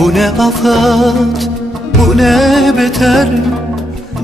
Bu ne afat, bu ne beter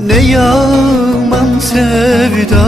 Ne yaman sevda.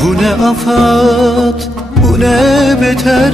Bu ne afat, bu ne beter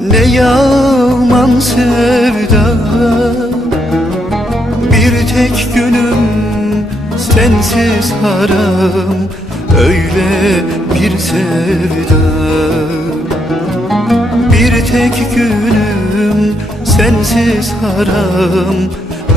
Ne yaman sevda. Bir tek günüm sensiz haram Öyle bir sevda tek günüm sensiz haram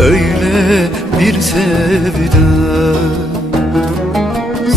Öyle bir sevda.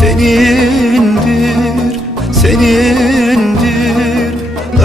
Senindir, senindir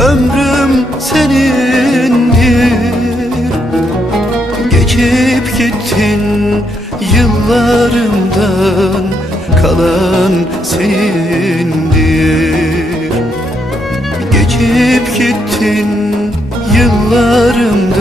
Ömrüm senindir. Geçip gittin yıllarımdan Kalan senindir Geçip gittin yıllarımdan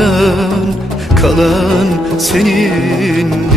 Kalan senindir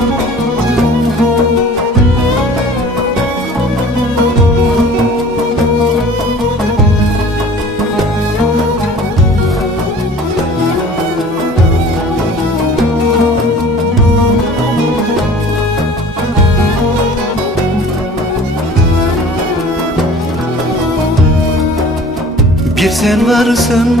Bir sen varsın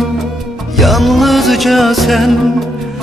yalnızca sen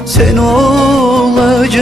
Sen olacaksın.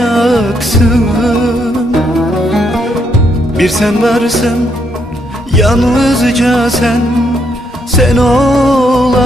Bir sen varsın yalnızca sen Sen olacaksın.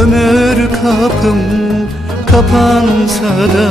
Ömür kapım kapansa da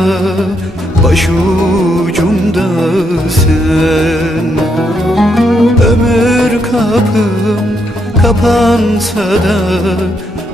Başucumdasın Ömür kapım kapansa da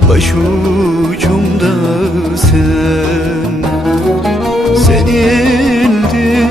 Başucumdasın Senindir,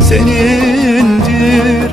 senindir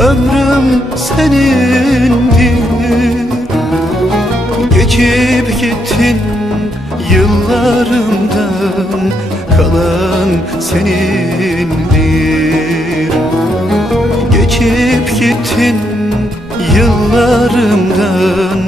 Ömrüm senindir. Geçip gittin yıllarımdan. Kalan senindir. Geçip gittin yıllarımdan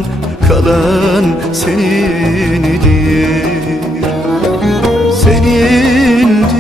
Kalan senindir. Senindir,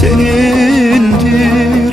senindir.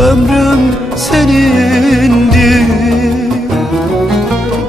Ömrüm senindir.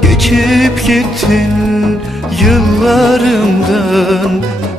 Geçip gittin yıllarımdan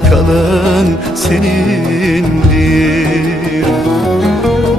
Kalan senindir.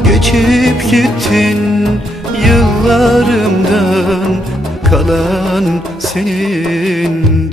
Geçip gittin yıllarımdan kalan senindir.